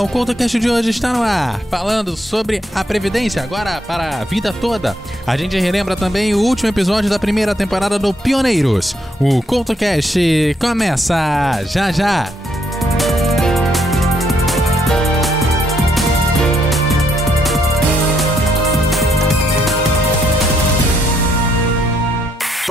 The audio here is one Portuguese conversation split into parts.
O CoutoCast de hoje está no ar, falando sobre a Previdência, agora para a vida toda. A gente relembra também o último episódio da primeira temporada do Pioneiros. O CoutoCast começa já já!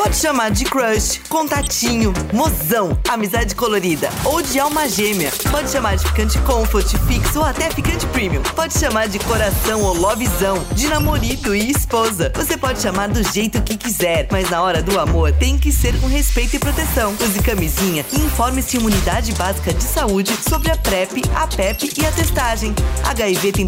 Pode chamar de crush, contatinho, mozão, amizade colorida ou de alma gêmea. Pode chamar de ficante comfort, fixo ou até ficante premium. Pode chamar de coração ou lovezão, de namorado e esposa. Você pode chamar do jeito que quiser, mas na hora do amor tem que ser com respeito e proteção. Use camisinha e informe-se em unidade básica de saúde sobre a PrEP, a PEP e a testagem. HIV tem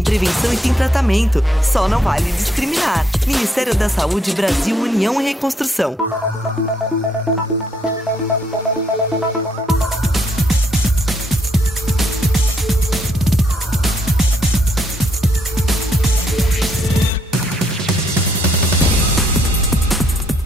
prevenção e tem tratamento. Só não vale discriminar. Ministério da Saúde, Brasil, União e Reconstrução.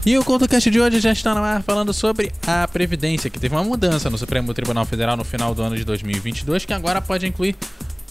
E o CoutoCast de hoje já está no ar falando sobre a Previdência, que teve uma mudança no Supremo Tribunal Federal no final do ano de 2022, que agora pode incluir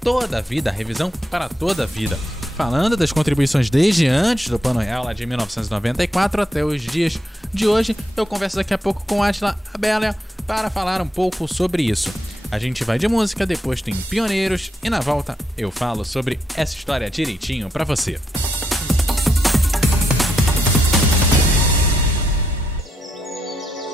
toda a vida, a revisão para toda a vida. Falando das contribuições desde antes do Plano Real, lá de 1994 até os dias de hoje, eu converso daqui a pouco com Atila Abélia para falar um pouco sobre isso. A gente vai de música, depois tem Pioneiros e na volta eu falo sobre essa história direitinho para você.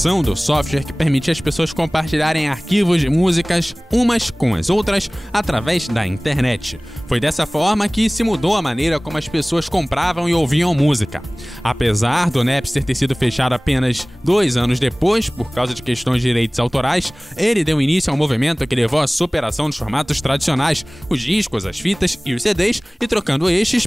Do software que permite as pessoas compartilharem arquivos de músicas umas com as outras através da internet. Foi dessa forma que se mudou a maneira como as pessoas compravam e ouviam música. Apesar do Napster ter sido fechado apenas dois anos depois, por causa de questões de direitos autorais, ele deu início a um movimento que levou à superação dos formatos tradicionais, os discos, as fitas e os CDs, e trocando estes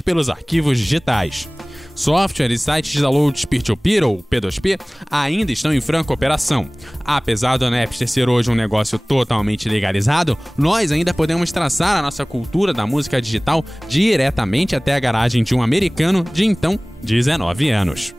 pelos arquivos digitais. Software e sites de download peer-to-peer ou P2P ainda estão em franca operação. Apesar do Napster ser hoje um negócio totalmente legalizado, nós ainda podemos traçar a nossa cultura da música digital diretamente até a garagem de um americano de então 19 anos.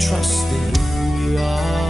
trust in who we are.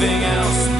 nothing else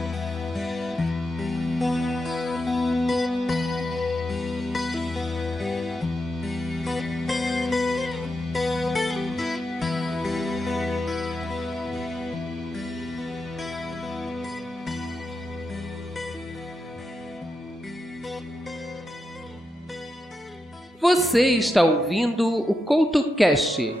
Você está ouvindo o CoutoCast.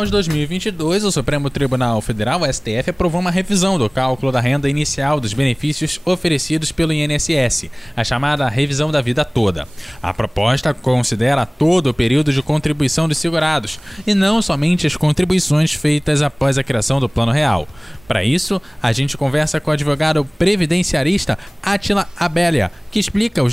Final de 2022, o Supremo Tribunal Federal, STF, aprovou uma revisão do cálculo da renda inicial dos benefícios oferecidos pelo INSS, a chamada revisão da vida toda. A proposta considera todo o período de contribuição dos segurados e não somente as contribuições feitas após a criação do Plano Real. Para isso, a gente conversa com o advogado previdenciarista Atila Abélia, que explica os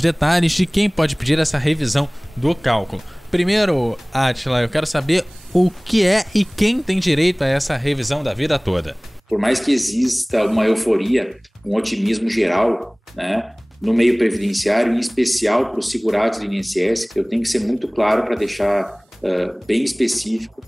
detalhes de quem pode pedir essa revisão do cálculo. Primeiro, Atila, eu quero saber o que é e quem tem direito a essa revisão da vida toda. Por mais que exista uma euforia, um otimismo geral, né, no meio previdenciário, em especial para os segurados do INSS, eu tenho que ser muito claro para deixar uh, bem específico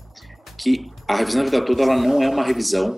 que a revisão da vida toda ela não é uma revisão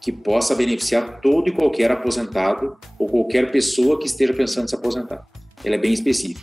que possa beneficiar todo e qualquer aposentado ou qualquer pessoa que esteja pensando em se aposentar. Ela é bem específica.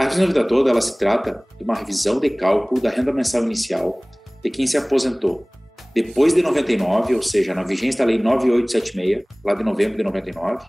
A revisão da vida toda ela se trata de uma revisão de cálculo da renda mensal inicial de quem se aposentou depois de 99, ou seja, na vigência da Lei 9876, lá de novembro de 99,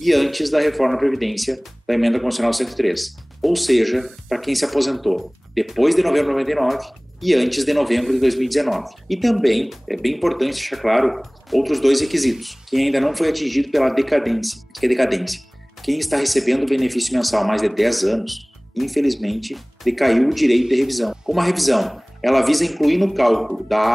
e antes da reforma da Previdência da Emenda Constitucional 103, ou seja, para quem se aposentou depois de novembro de 99 e antes de novembro de 2019. E também é bem importante deixar claro outros dois requisitos: quem ainda não foi atingido pela decadência, que é decadência. Quem está recebendo benefício mensal há mais de 10 anos infelizmente, decaiu o direito de revisão. Como a revisão, ela visa incluir no cálculo da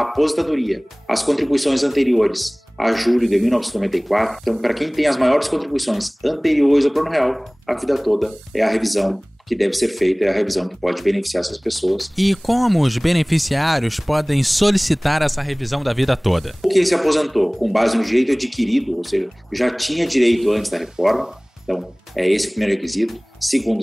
aposentadoria as contribuições anteriores a julho de 1994. Então, para quem tem as maiores contribuições anteriores ao Plano Real, a vida toda é a revisão que deve ser feita é a revisão que pode beneficiar essas pessoas. E como os beneficiários podem solicitar essa revisão da vida toda? O que se aposentou com base no direito adquirido, ou seja, já tinha direito antes da reforma, então é esse o primeiro requisito. Segundo,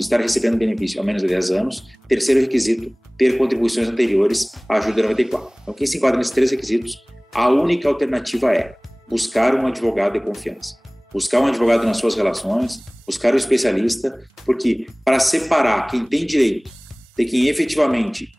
estar recebendo benefício há menos de 10 anos. Terceiro requisito, ter contribuições anteriores à ajuda 94. Então, quem se enquadra nesses três requisitos, a única alternativa é buscar um advogado de confiança buscar um advogado nas suas relações, buscar um especialista, porque para separar quem tem direito de quem efetivamente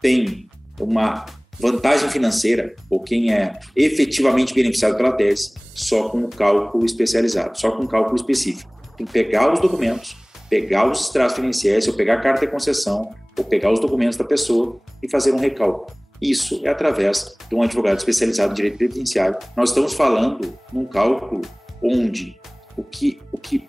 tem uma vantagem financeira ou quem é efetivamente beneficiado pela tese, só com o cálculo especializado, só com o cálculo específico. Tem que pegar os documentos, pegar os extratos financeiros, ou pegar a carta de concessão, ou pegar os documentos da pessoa e fazer um recálculo. Isso é através de um advogado especializado em direito previdenciário. Nós estamos falando num cálculo onde o que, o que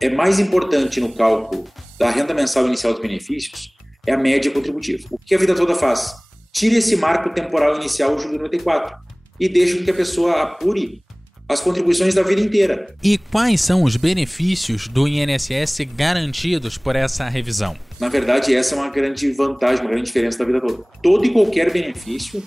é mais importante no cálculo da renda mensal inicial dos benefícios é a média contributiva. O que a vida toda faz? Tira esse marco temporal inicial, julho 94, e deixa que a pessoa apure as contribuições da vida inteira. E quais são os benefícios do INSS garantidos por essa revisão? Na verdade, essa é uma grande vantagem, uma grande diferença da vida toda. Todo e qualquer benefício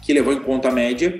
que levou em conta a média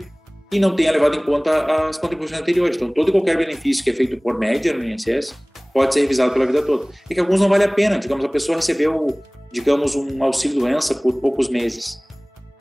e não tenha levado em conta as contribuições anteriores. Então, todo e qualquer benefício que é feito por média no INSS pode ser revisado pela vida toda. E que alguns não vale a pena. Digamos, a pessoa recebeu, digamos, um auxílio-doença por poucos meses.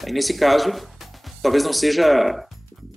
Aí, nesse caso, talvez não seja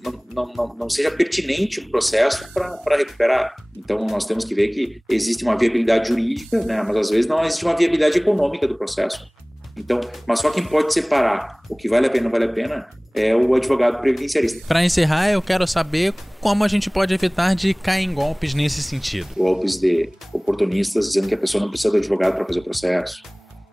não, não, não, seja pertinente o processo para recuperar. Então, nós temos que ver que existe uma viabilidade jurídica, né, mas às vezes não existe uma viabilidade econômica do processo. Então, mas só quem pode separar o que vale a pena e não vale a pena é o advogado previdenciarista. Para encerrar, eu quero saber como a gente pode evitar de cair em golpes nesse sentido. Golpes de oportunistas dizendo que a pessoa não precisa do advogado para fazer o processo.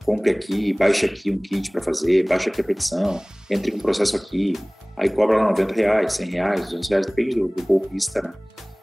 Compre aqui, baixe aqui um kit para fazer, baixe aqui a petição, entre com um processo aqui, aí cobra lá 90 reais, 100 reais, 200 reais, depende do, do golpista, né?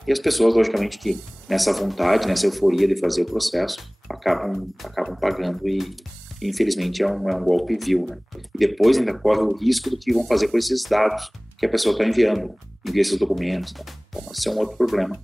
E as pessoas, logicamente, que nessa vontade, nessa euforia de fazer o processo, acabam, acabam pagando e, infelizmente é um, é um golpe vil. Né? E depois ainda corre o risco do que vão fazer com esses dados que a pessoa está enviando, envia esses documentos. Né? Então, esse é um outro problema.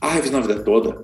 A revisão da vida toda,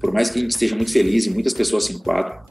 por mais que a gente esteja muito feliz e muitas pessoas se enquadram,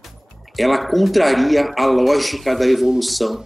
ela contraria a lógica da evolução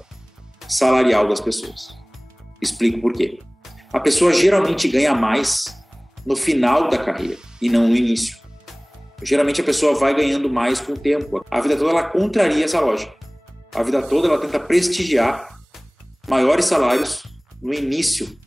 salarial das pessoas. Explico por quê. A pessoa geralmente ganha mais no final da carreira e não no início. Geralmente a pessoa vai ganhando mais com o tempo. A vida toda ela contraria essa lógica. A vida toda ela tenta prestigiar maiores salários no início.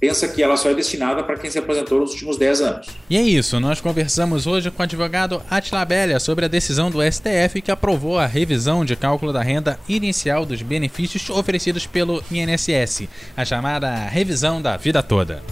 Pensa que ela só é destinada para quem se aposentou nos últimos 10 anos. E é isso, nós conversamos hoje com o advogado Atila Bélia sobre a decisão do STF que aprovou a revisão de cálculo da renda inicial dos benefícios oferecidos pelo INSS, a chamada revisão da vida toda.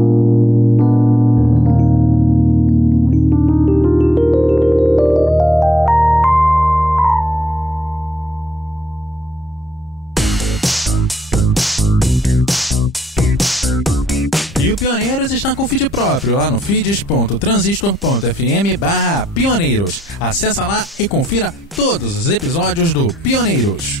Lá no feeds.transistor.fm barra pioneiros. Acesse lá e confira todos os episódios do Pioneiros.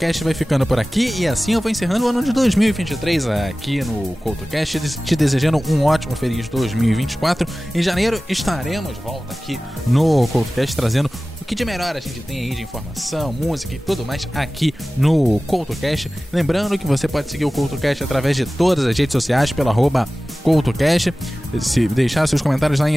CoutoCast vai ficando por aqui e assim eu vou encerrando o ano de 2023 aqui no CoutoCast, te desejando um ótimo feliz 2024. Em janeiro estaremos de volta aqui no CoutoCast trazendo que de melhor a gente tem aí de informação, música e tudo mais aqui no CoutoCast. Lembrando que você pode seguir o CoutoCast através de todas as redes sociais pelo arroba CoutoCast. Se deixar seus comentários lá em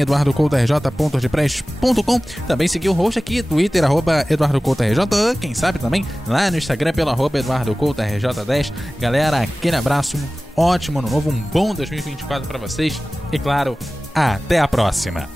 eduardocoutorj.wordpress.com. Também seguir o host aqui, Twitter, arroba EduardoCoutoRJ. Quem sabe também lá no Instagram pelo arroba EduardoCoutoRJ10. Galera, aquele abraço, um ótimo ano novo, um bom 2024 para vocês. E claro, até a próxima!